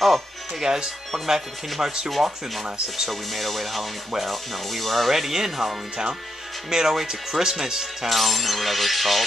Oh, hey guys, welcome back to the Kingdom Hearts 2 walkthrough. In the last episode, we made our way to Halloween. Well, no, we were already in Halloween Town. We made our way to Christmas Town, or whatever it's called.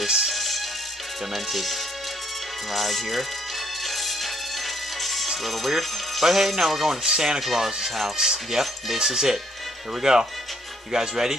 This demented ride here. It's a little weird. But hey, now we're going to Santa Claus's house. Yep, this is it. Here we go. You guys ready?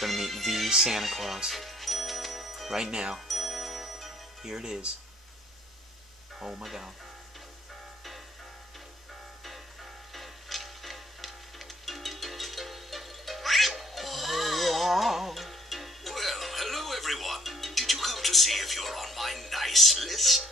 Gonna meet the Santa Claus. Right now. Here it is. Oh my god. Wow. Well, hello everyone. Did you come to see if you're on my nice list?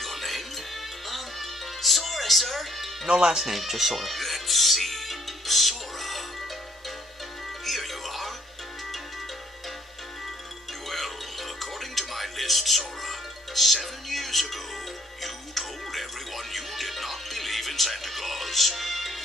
Your name? Um, Sora, sir. No last name, just Sora. Let's see. According to my list, Sora, seven years ago, you told everyone you did not believe in Santa Claus.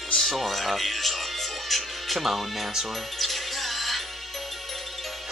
Sora. That is unfortunate. Come on now, Sora.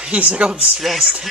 He's like all stressed.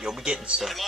You'll be getting Am stuff.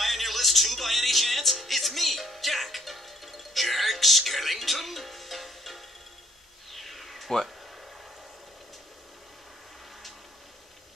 What?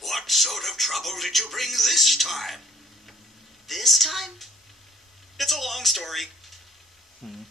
What sort of trouble did you bring this time? this time? It's a long story. Hmm.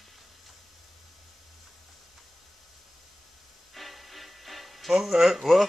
Alright, well.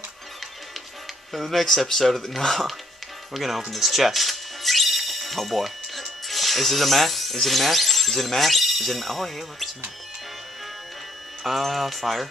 For the next episode of the. No. We're gonna open this chest. Oh boy. Is it a map? Is it a map? Is it a map? Is it a map? Oh, hey, look, it's a map. Uh, fire.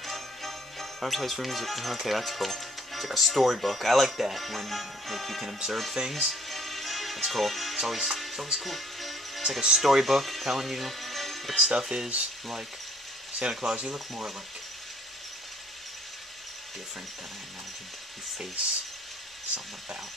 Fireplace room is. Okay, that's cool. It's like a storybook. I like that when like you can observe things. That's cool. It's always it's always cool. It's like a storybook telling you what stuff is. Like Santa Claus, you look more like different than I imagined. Your face, something about.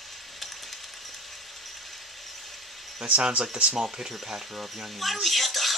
That sounds like the small pitter patter of young. Why do we have to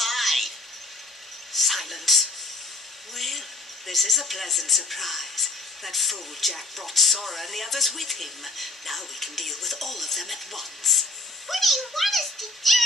this is a pleasant surprise. That fool Jack brought Sora and the others with him. Now we can deal with all of them at once. What do you want us to do?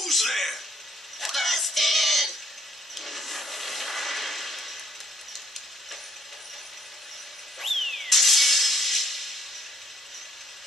Who's there? Busted!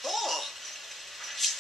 Oh,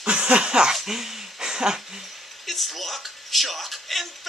it's Lock, Shock, and Barrel.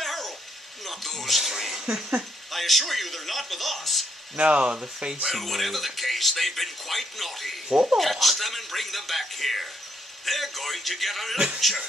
Not those three. I assure you they're not with us. no, the face Well, he whatever made. the case, they've been quite naughty. Whoa. Catch them and bring them back here. They're going to get a lecture.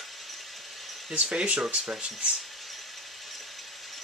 His facial expressions.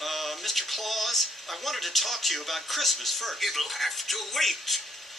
Uh, Mr. Claus, I wanted to talk to you about Christmas first. It'll have to wait.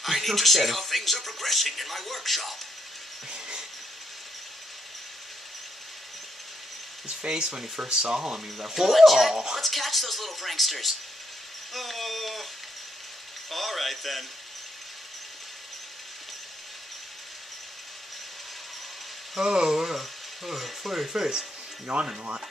I need to see how things are progressing in my workshop. Face when he first saw him, he was like, Come on, Let's catch those little pranksters. Oh, all right then. Oh, oh, funny face. Yawning a lot.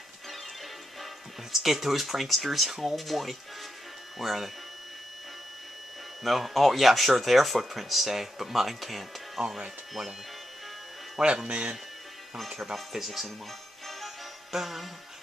Let's get those pranksters. Oh boy. Where are they? No? Oh, yeah, sure, their footprints stay, but mine can't. Alright, whatever. Whatever, man. I don't care about physics anymore.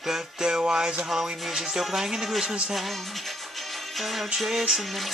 Birthday wise, the Halloween music still playing in the Christmas town. Oh, chasing them.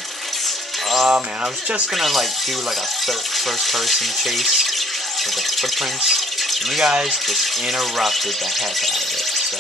Oh man, I was just gonna like do like a first person chase with the footprints. And you guys just interrupted the heck out of it. So,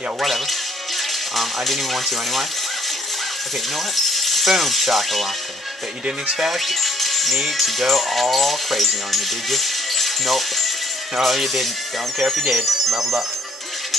yeah, whatever. Um, I didn't even want to anyway. Okay, you know what? Boom, shakalaka. That you didn't expect me to go all crazy on you, did you? Nope. No, you didn't. Don't care if you did. Leveled up.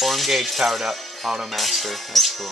Four engage powered up. Auto master. That's cool.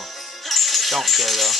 Don't care though.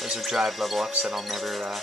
Those are drive level ups that I'll never, uh,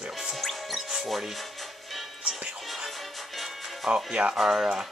we have 40. It's a big old one. Oh, yeah, our, uh,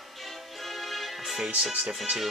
our face looks different too.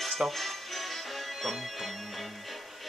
Let's go.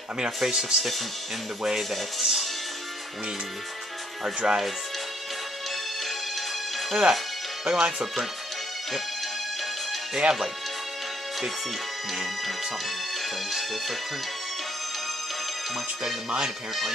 I mean, our face looks different in the way that we, our drive. Look at that. Look at my footprint. Yep. They have like big feet, man, or something. Because their footprints much better than mine, apparently.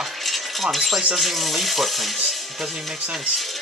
Oh, come on, this place doesn't even leave footprints. It doesn't even make sense.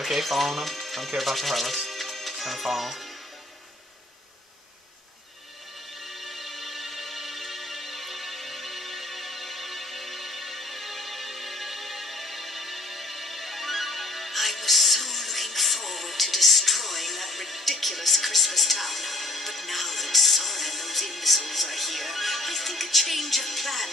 Okay, following them. Don't care about the Heartless. Just gonna follow.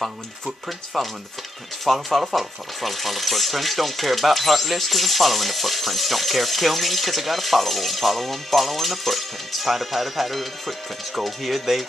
Following the footprints, following the footprints. Follow, follow, follow, follow, follow, follow footprints. Don't care about Heartless because I'm following the footprints. Don't care if kill me because I gotta follow them. Follow them, following the footprints. Patter, patter, patter of the footprints. Go here, they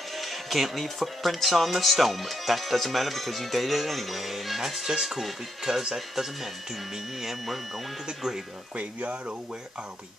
can't leave footprints on the stone. But that doesn't matter because you did it anyway. And that's just cool because that doesn't matter to me. And we're going to the graveyard. Graveyard, oh, where are we?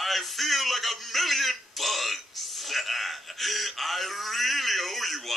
I feel like a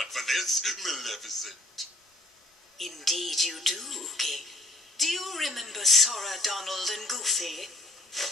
for this, Maleficent. Indeed you do, Oogie. Do you remember Sora, Donald, and Goofy?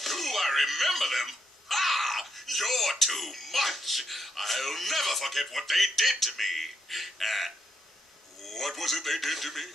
Do I remember them? Ah, you're too much. I'll never forget what they did to me. Uh, what was it they did to me?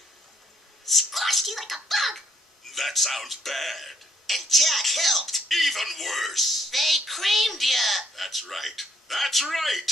Squashed you like a bug. That sounds bad. And Jack helped. Even worse. They creamed you. That's right. That's right.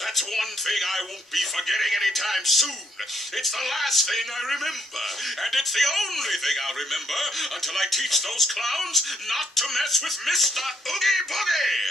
That's one thing I won't be forgetting anytime soon. It's the last thing I remember. And it's the only thing I'll remember until I teach those clowns not to mess with Mr. Oogie Boogie.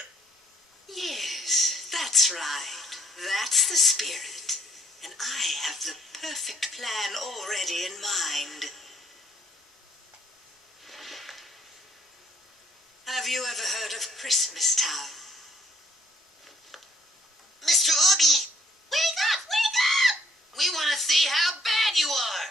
Yes, that's right. That's the spirit. And I have the perfect plan already in mind. Have you ever heard of Christmas Town? Mr. Oogie, Wake up! Wake up! we want to see how bad you are.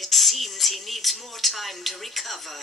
It seems he needs more time to recover.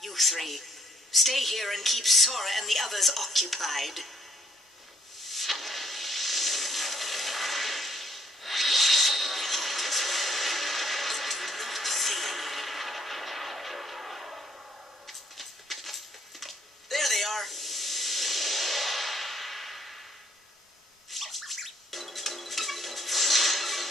You three, stay here and keep Sora and the others occupied.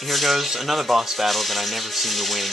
Here goes another boss battle that I never seem to win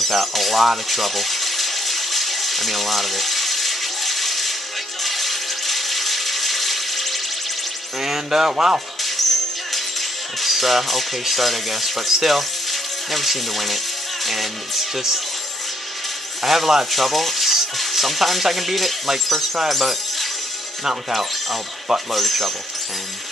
without a lot of trouble. I mean, a lot of it. And, uh, wow. It's, uh, okay start, I guess, but still, never seem to win it. And it's just, I have a lot of trouble. Sometimes I can beat it, like, first try, but not without a buttload of trouble. And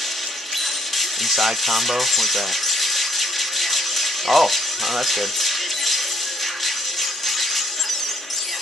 inside combo, what's that? Oh, oh, that's good.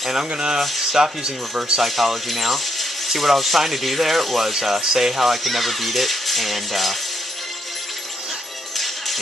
And I'm gonna stop using reverse psychology now. See, what I was trying to do there was uh, say how I could never beat it, and uh,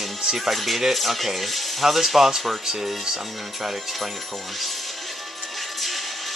and see if I can beat it. Okay, how this boss works is I'm gonna try to explain it for once.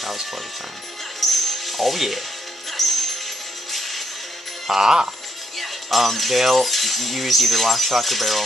That was part of time. Oh yeah. Ah. Um, they'll use either lock, shock, or barrel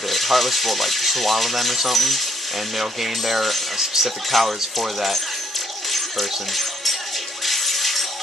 the Heartless will like swallow them or something, and they'll gain their uh, specific powers for that person.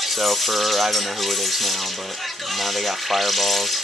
So for I don't know who it is now, but now they got fireballs.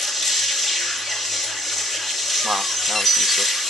Wow, that was useless.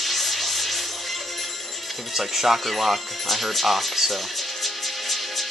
I think it's like shock or lock. I heard ock, so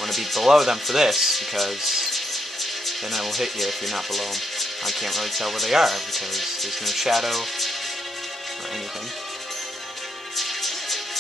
want to be below them for this because then it will hit you if you're not below them. I can't really tell where they are because there's no shadow or anything.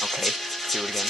Okay, do it again.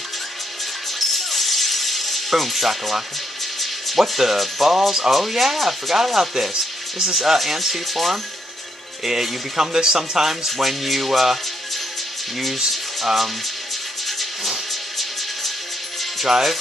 Boom, shakalaka. What the balls? Oh yeah, I forgot about this. This is uh, Anti form. Eh, you become this sometimes when you uh, use um, drive.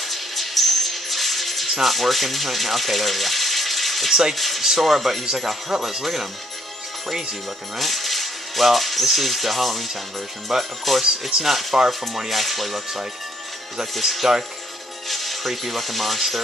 It's not working right now. Okay, there we go. It's like Sora, but he's like a heartless. Look at him. It's crazy looking, right? Well, this is the Halloween time version, but of course, it's not far from what he actually looks like. He's like this dark, creepy looking monster.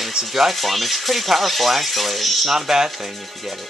And it's a dry form. It's pretty powerful, actually. It's not a bad thing if you get it.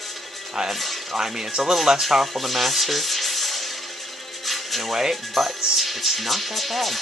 I, I mean, it's a little less powerful than Master, in a way, but it's not that bad,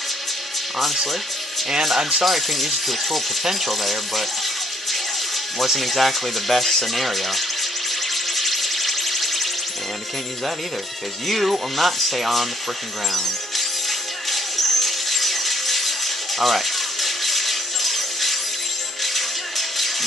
honestly. And I'm sorry I couldn't use it to its full potential there, but wasn't exactly the best scenario. And I can't use that either, because you will not stay on the freaking ground. Alright.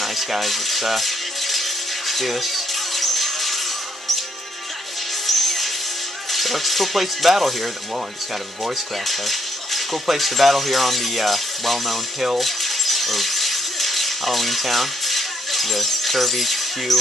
Nice, guys. Let's, uh, let's do this. So it's a cool place to battle here. Whoa, I just got a voice crack there. Cool place to battle here on the uh, well-known hill of Halloween Town. The curvy Q.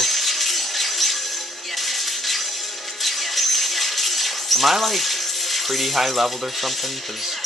Am I like pretty high leveled or something? Because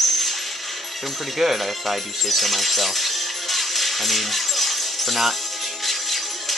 doing pretty good if I do say so myself. I mean, for not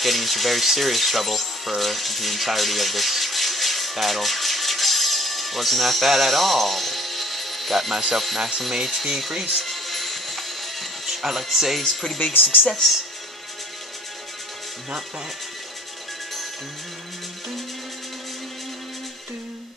getting into very serious trouble for the entirety of this battle. Wasn't that bad at all. Got myself maximum HP increased. Which I like to say is pretty big success. Not bad.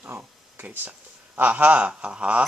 Oh, okay, stop. Aha, haha.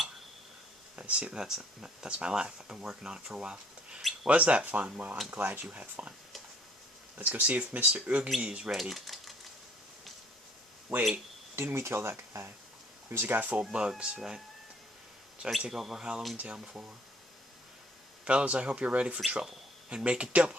I see that's that's my laugh. I've been working on it for a while. Was that fun? Well, I'm glad you had fun. Let's go see if Mr. Oogie is ready. Wait, didn't we kill that guy? He was a guy full of bugs, right? Did I take over Halloween Town before? Fellas, I hope you're ready for trouble. And make it double.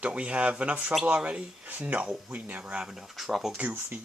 Don't we have enough trouble already? No, we never have enough trouble, Goofy.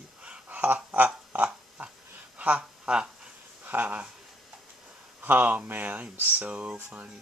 Ha ha ha ha. Ha ha ha. Oh man, I am so funny.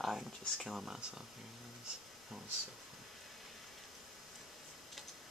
I'm just killing myself here. That was, that was so funny.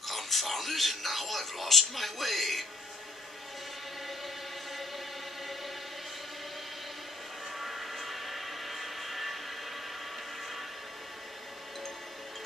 Confound it, and now I've lost my way.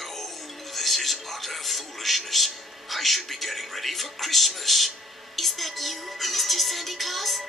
Oh, this is utter foolishness. I should be getting ready for Christmas. Is that you, Mr. Santa Claus?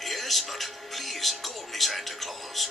Yes, but please call me Santa Claus.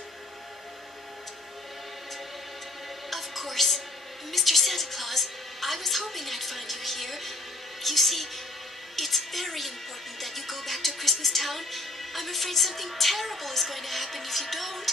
Of course. Mr. Santa Claus, I was hoping I'd find you here. You see, it's very important that you go back to Christmas Town. I'm afraid something terrible is going to happen if you don't.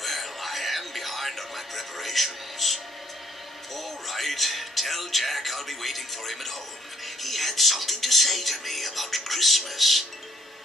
Well, I am behind on my preparations. All right, tell Jack I'll be waiting for him at home. He had something to say to me about Christmas.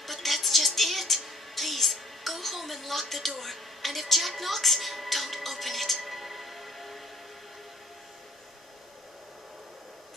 But that's just it. Please, go home and lock the door. And if Jack knocks, don't open it.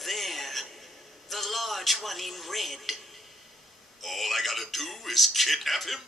There. The large one in red. All I gotta do is kidnap him?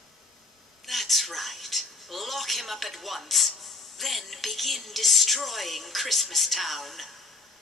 That's right. Lock him up at once. Begin destroying Christmas Town.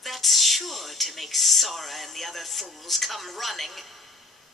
That's sure to make Sora and the other fools come running.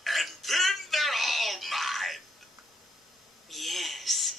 And then they're all mine. Yes.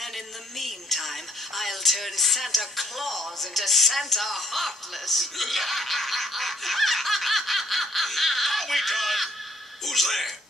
And in the meantime, I'll turn Santa Claus into Santa Heartless. Are we done? Who's there?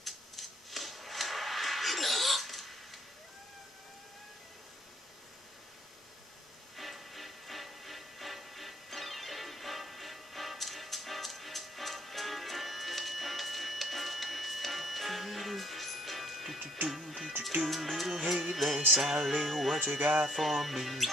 Sally, what you got for me?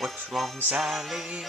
What's wrong, Sally?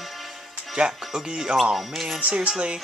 Jack, Oogie, oh man, seriously?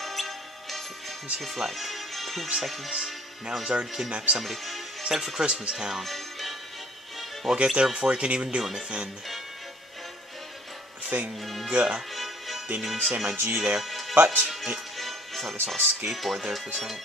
He was here for like two seconds. Now he's already kidnapped somebody. He's headed for Christmas Town. We'll get there before he can even do anything. Thing. Uh, didn't even say my G there. But, I thought I saw a skateboard there for a second.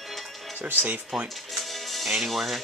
Is there a save point anywhere?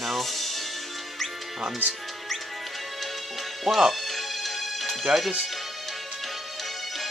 No? I'm just... Wow. Did I just...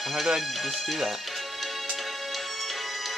How did I just do that?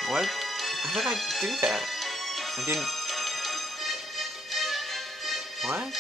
What? How did I do that? I didn't... What?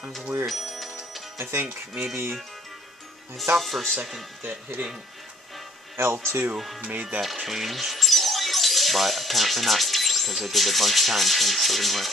That was weird. I think maybe... I thought for a second that hitting L2 made that change, but apparently not, because I did a bunch of times and it still didn't work.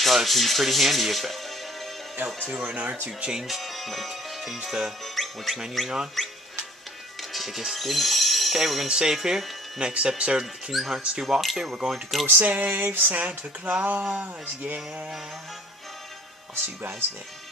Thought it'd be pretty handy if L2 or an R2 changed, like, changed the, which menu you're on. I guess it didn't. Okay, we're gonna save here. Next episode of the Kingdom Hearts 2 walkthrough, we're going to go save Santa Claus, yeah. I'll see you guys then.